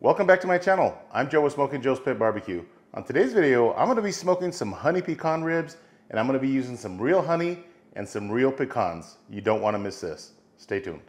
Welcome back to my channel. I'm Joe with Smokin' Joe's Pit Barbecue. On today's video, I'm gonna be smoking some honey pecan ribs and I'm gonna be using some real honey and some real pecans. You don't wanna miss this. Stay tuned.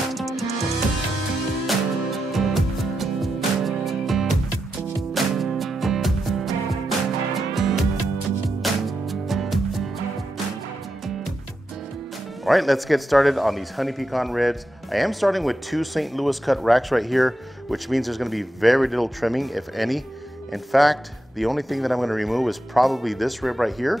All right, let's get started on these honey pecan ribs. I am starting with two St. Louis cut racks right here, which means there's gonna be very little trimming, if any. In fact, the only thing that I'm gonna remove is probably this rib right here,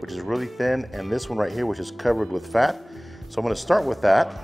which is really thin, and this one right here, which is covered with fat. So I'm gonna start with that.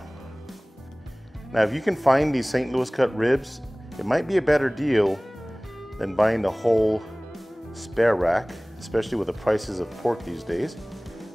Now, if you can find these St. Louis cut ribs, it might be a better deal than buying the whole spare rack, especially with the prices of pork these days.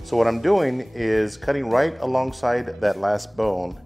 So what I'm doing is cutting right alongside that last bone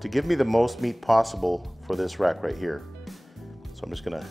to give me the most meat possible for this rack right here. So I'm just gonna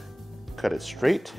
cut it straight,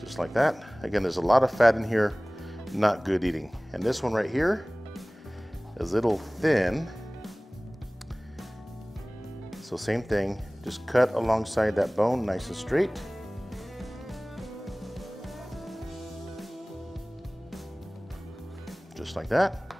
just like that. Again, there's a lot of fat in here, not good eating. And this one right here is a little thin. So same thing, just cut alongside that bone nice and straight. Just like that.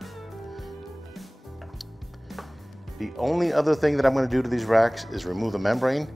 The only other thing that I'm gonna do to these racks is remove the membrane,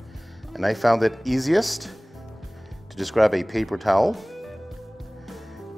and I found it easiest to just grab a paper towel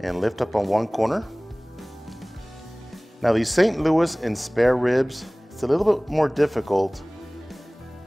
and lift up on one corner. Now these St. Louis and spare ribs, it's a little bit more difficult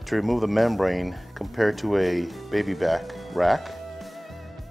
to remove the membrane compared to a baby back rack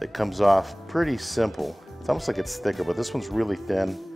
that comes off pretty simple. It's almost like it's thicker, but this one's really thin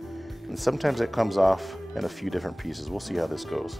and sometimes it comes off in a few different pieces. We'll see how this goes.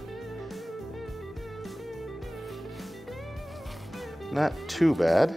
Not too bad,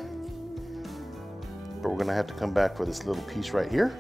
but we're gonna have to come back for this little piece right here.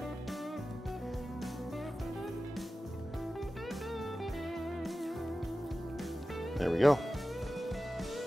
There we go.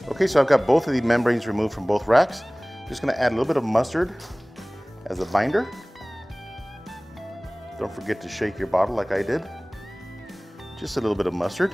Okay, so I've got both of the membranes removed from both racks. Just gonna add a little bit of mustard as a binder. Don't forget to shake your bottle like I did. Just a little bit of mustard.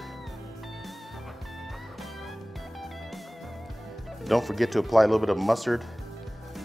Don't forget to apply a little bit of mustard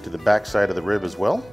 to the back side of the rib as well.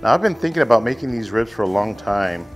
Now I've been thinking about making these ribs for a long time.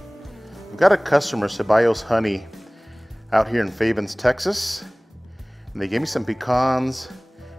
I've got a customer, Ceballos Honey, out here in Fabens, Texas. And they gave me some pecans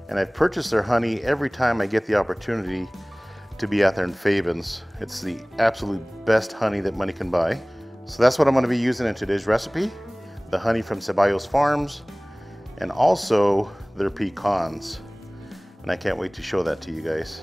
and I've purchased their honey every time I get the opportunity to be out there in Fabens. It's the absolute best honey that money can buy. So that's what I'm gonna be using in today's recipe. The honey from Ceballos Farms and also their pecans. And I can't wait to show that to you guys.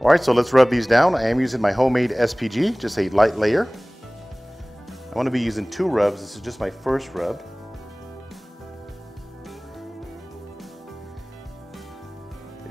All right, so let's rub these down. I am using my homemade SPG, just a light layer. I wanna be using two rubs. This is just my first rub.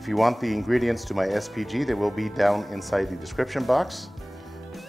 If you want the ingredients to my SPG, they will be down inside the description box.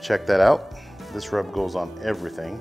Check that out. This rub goes on everything.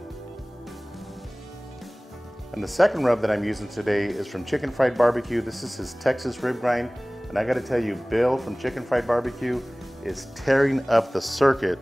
And the second rub that I'm using today is from Chicken Fried Barbecue. This is his Texas rib grind. And I gotta tell you, Bill from Chicken Fried Barbecue is tearing up the circuit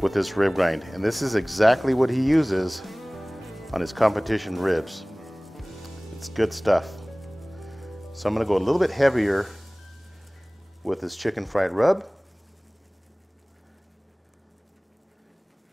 with this rib grind. And this is exactly what he uses on his competition ribs. It's good stuff. So I'm gonna go a little bit heavier with this chicken fried rub.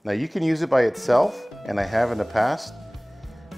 Now you can use it by itself, and I have in the past,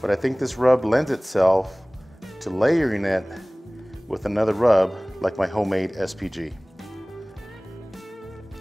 but I think this rub lends itself to layering it with another rub like my homemade SPG.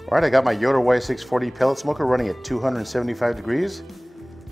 All right, I got my Yoder Y640 pellet smoker running at 275 degrees.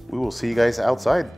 We will see you guys outside.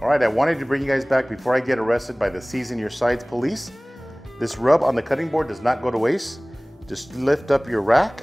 All right, I wanted to bring you guys back before I get arrested by the Season Your Sides police. This rub on the cutting board does not go to waste. Just lift up your rack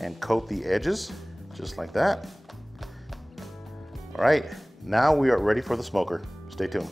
and coat the edges just like that. All right, now we are ready for the smoker. Stay tuned.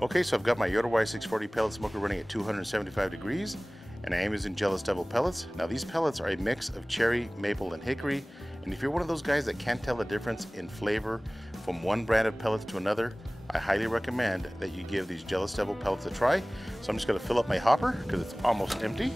Okay, so I've got my Yoder Y640 pellet smoker running at 275 degrees and I am using Jealous Devil pellets. Now these pellets are a mix of cherry, maple, and hickory. And if you're one of those guys that can't tell the difference in flavor from one brand of pellets to another, I highly recommend that you give these Jealous Devil pellets a try. So I'm just gonna fill up my hopper because it's almost empty.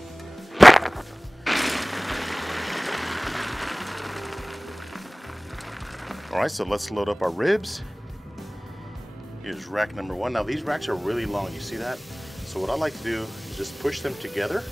All right, so let's load up our ribs. Here's rack number one. Now these racks are really long, you see that? So what I like to do is just push them together,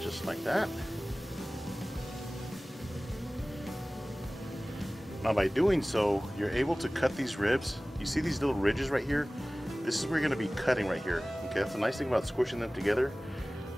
just like that. Now by doing so, you're able to cut these ribs. You see these little ridges right here? This is where you're gonna be cutting right here. Okay, that's the nice thing about squishing them together.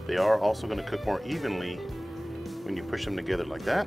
They are also gonna cook more evenly when you push them together like that.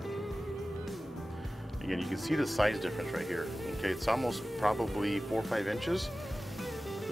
Again, you can see the size difference right here. Okay, it's almost probably four or five inches.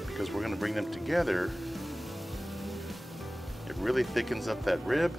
Because we're gonna bring them together, it really thickens up that rib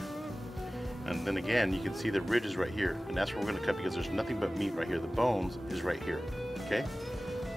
and then again, you can see the ridges right here. And that's where we're gonna cut because there's nothing but meat right here. The bones is right here, okay?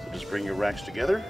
So just bring your racks together.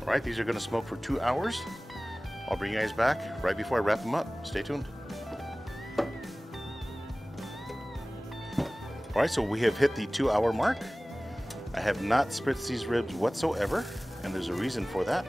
All right, these are gonna smoke for two hours. I'll bring you guys back right before I wrap them up. Stay tuned. All right, so we have hit the two hour mark. I have not spritzed these ribs whatsoever, and there's a reason for that.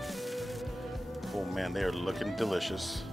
Oh man, they are looking delicious.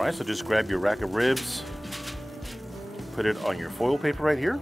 All right, so just grab your rack of ribs, put it on your foil paper right here.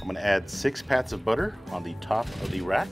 I'm gonna add six pats of butter on the top of the rack.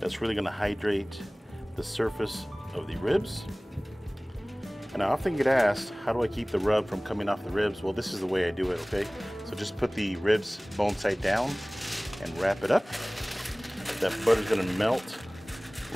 That's really gonna hydrate the surface of the ribs. And I often get asked, how do I keep the rub from coming off the ribs? Well, this is the way I do it, okay? So just put the ribs bone side down and wrap it up. That butter's gonna melt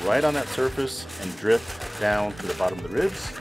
right on that surface and drip down to the bottom of the ribs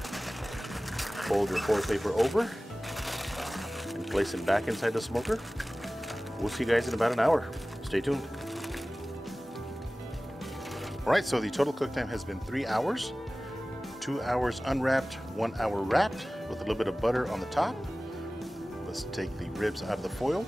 fold your foil paper over and place it back inside the smoker. We'll see you guys in about an hour. Stay tuned. All right, so the total cook time has been three hours. Two hours unwrapped, one hour wrapped with a little bit of butter on the top. Let's take the ribs out of the foil.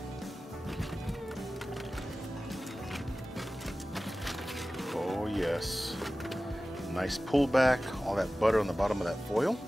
Oh yes, nice pullback, all that butter on the bottom of that foil.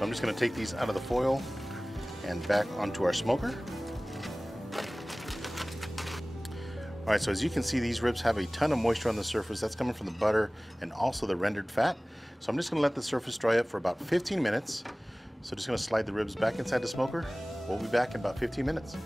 So I'm just going to take these out of the foil and back onto our smoker. All right, so as you can see, these ribs have a ton of moisture on the surface. That's coming from the butter and also the rendered fat. So I'm just gonna let the surface dry up for about 15 minutes. So just gonna slide the ribs back inside the smoker. We'll be back in about 15 minutes.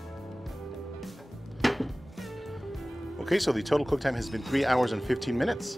Okay, so the total cook time has been three hours and 15 minutes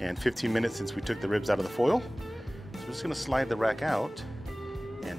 and 15 minutes since we took the ribs out of the foil. So I'm just gonna slide the rack out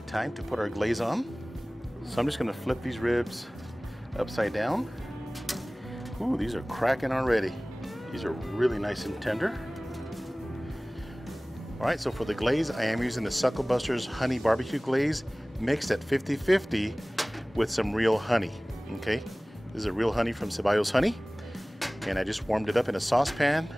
time to put our glaze on. So I'm just gonna flip these ribs upside down. Ooh, these are cracking already. These are really nice and tender. All right, so for the glaze, I am using the Sucklebusters Honey Barbecue Glaze mixed at 50-50 with some real honey, okay? This is a real honey from Ceballos Honey. And I just warmed it up in a saucepan.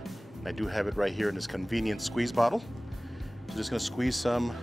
I do have it right here in this convenient squeeze bottle. So just gonna squeeze some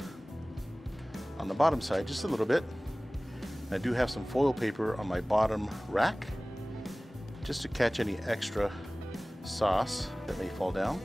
on the bottom side just a little bit. I do have some foil paper on my bottom rack just to catch any extra sauce that may fall down.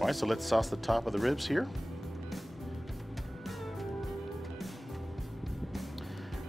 All right, so let's sauce the top of the ribs here.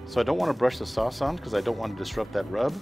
So I don't want to brush the sauce on because I don't want to disrupt that rub.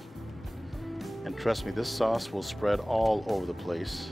And trust me, this sauce will spread all over the place.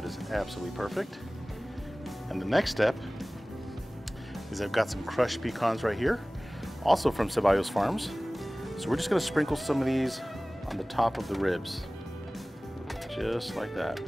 That. Is absolutely perfect. And the next step is I've got some crushed pecans right here, also from Ceballos Farms. So we're just gonna sprinkle some of these on the top of the ribs, just like that.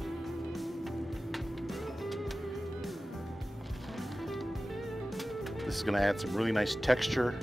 This is gonna add some really nice texture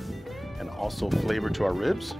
and also flavor to our ribs.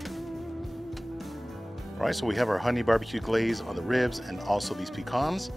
All right, so we have our honey barbecue glaze on the ribs and also these pecans.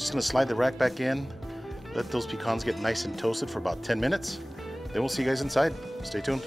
Just gonna slide the rack back in, let those pecans get nice and toasted for about 10 minutes. Then we'll see you guys inside. Stay tuned.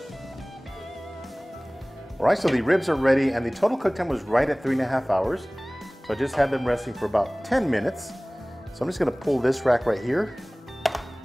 All right, so the ribs are ready and the total cook time was right at three and a half hours. So I just had them resting for about 10 minutes. So I'm just gonna pull this rack right here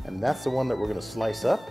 and that's the one that we're gonna slice up.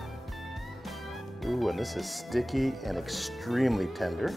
Ooh, and this is sticky and extremely tender.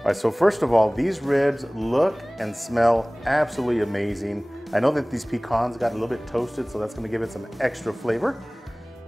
All right, so first of all, these ribs look and smell absolutely amazing. I know that these pecans got a little bit toasted, so that's gonna give it some extra flavor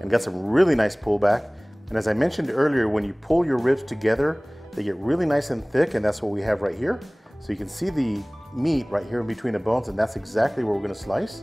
and got some really nice pullback. And as I mentioned earlier, when you pull your ribs together, they get really nice and thick, and that's what we have right here. So you can see the meat right here in between the bones, and that's exactly where we're gonna slice.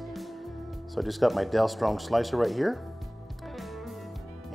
So I just got my Dalstrong slicer right here.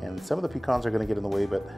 And some of the pecans are gonna get in the way, but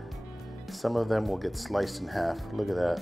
some of them will get sliced in half. Look at that.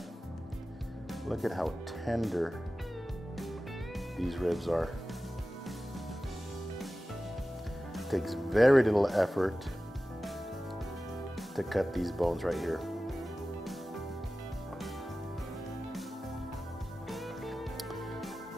Look at how tender these ribs are. It takes very little effort to cut these bones right here.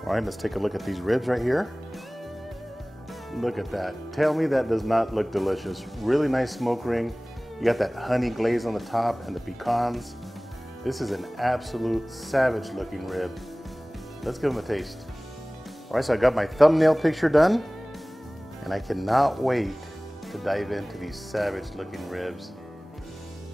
All right, let's take a look at these ribs right here. Look at that. Tell me that does not look delicious. Really nice smoke ring. You got that honey glaze on the top and the pecans. This is an absolute savage looking rib. Let's give them a taste. All right, so I got my thumbnail picture done and I cannot wait to dive into these savage looking ribs.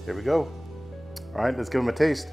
Here we go. All right, let's give them a taste.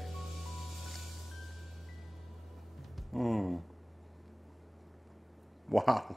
Mmm. Wow.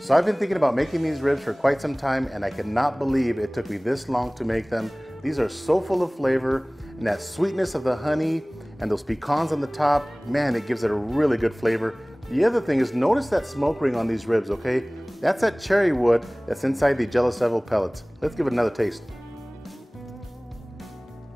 So I've been thinking about making these ribs for quite some time and I cannot believe it took me this long to make them. These are so full of flavor and that sweetness of the honey and those pecans on the top, man, it gives it a really good flavor. The other thing is notice that smoke ring on these ribs, okay? That's that cherry wood that's inside the Jealous Devil pellets. Let's give it another taste.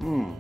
Mmm.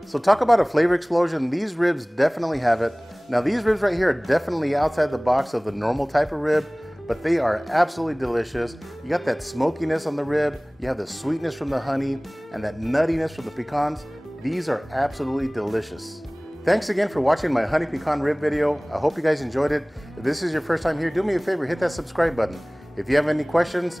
So talk about a flavor explosion. These ribs definitely have it. Now these ribs right here are definitely outside the box of the normal type of rib, but they are absolutely delicious. You got that smokiness on the rib, you have the sweetness from the honey, and that nuttiness from the pecans. These are absolutely delicious. Thanks again for watching my honey pecan rib video. I hope you guys enjoyed it. If this is your first time here, do me a favor, hit that subscribe button. If you have any questions,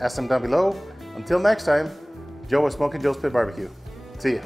ask them down below. Until next time, Joe with Smokin' Joe's Pit Barbecue. See ya.